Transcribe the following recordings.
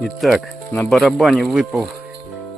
І так, на барабані випав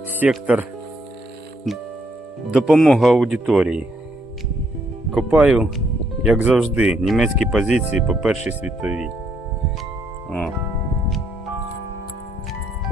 сектор допомога аудиторії. Копаю, як завжди, німецькі позиції по першій світовій. О.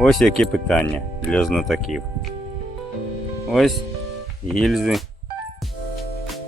Ось яке питання для знатоків. Ось гільзи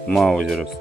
Маузерус.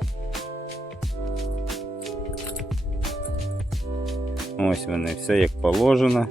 Ось вони, все як положено.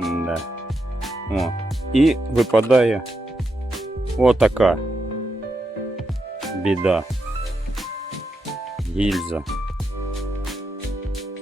Да. О. І випадає отака біда. Гільза.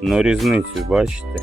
Ну різницю бачите?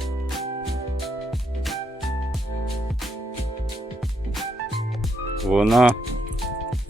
Вона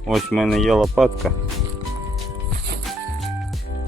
ось в мене є лопатка.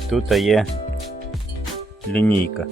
Тут є лінійка.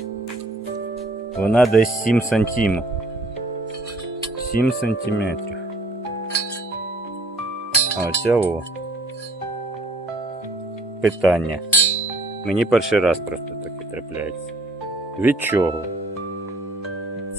Вона десь 7 сантимів. 7 сантиметрів. Ця о. Питання. Мені перший раз просто таке трапляється. Від чого?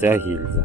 Ця гільза.